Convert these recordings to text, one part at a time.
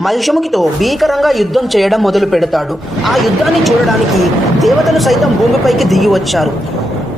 మహిషముఖితో భీకరంగా యుద్ధం చేయడం మొదలు పెడతాడు. ఆ యుద్ధాన్ని చూడడానికి దేవతలు సైతం భూమిపైకి దిగి వచ్చారు.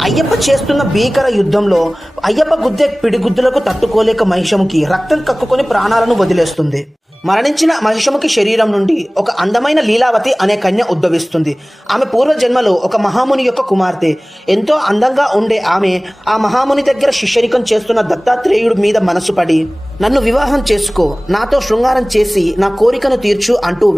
అయ్యప్ప చేస్తున్న భీకర యుద్ధంలో అయ్యప్ప గుద్దె పిడిగుద్దులకు తట్టుకోలేక మహిషముకి రక్తం కక్కుకొని ప్రాణాలను వదిలేస్తుంది. మరణించిన మహిషముకి శరీరం నుండి ఒక అందమైన లీలావతి అనే కన్య ఉద్భవిస్తుంది. ఆమె పూర్వజన్మలో ఒక మహాముని యొక్క కుమార్తె. ఎంతో అందంగా ఉండే ఆమె ఆ మహాముని దగ్గర శిష్యరికం చేస్తున్న దత్తాత్రేయుడి మీద మనసు పడి నన్ను వివాహం చేసుకో నాతో శృంగారం చేసి నా కోరికను తీర్చు అంటూ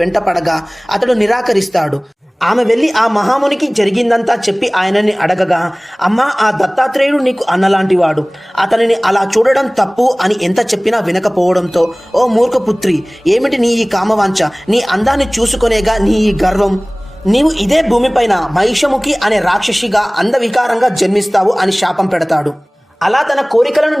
వెంటపడగా అతడు నిరాకరిస్తాడు. ఆమె వెళ్ళి ఆ మహామునికి జరిగిందంతా చెప్పి ఆయనని అడగగా అమ్మ ఆ దత్తాత్రేయుడు నీకు అన్నలాంటివాడు. అతనిని అలా చూడడం తప్పు అని ఎంత చెప్పినా వినకపోవడంతో ఓ మూర్ఖపుత్రి ఏమిటి నీ ఈ కామవాంఛ? నీ అందాన్ని చూసుకొనేగా నీ ఈ గర్వం? నీవు ఇదే భూమిపైన మహిషముఖి అనే రాక్షసిగా అందవికారంగా జన్మిస్తావు అని శాపం పెడతాడు. అలా తన కోరికలను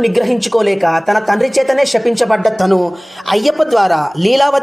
నిగ్రహించుకోలేక తన తండ్రి చేతనే శపించబడ్డ తను అయ్యప్ప ద్వారా లీలావతి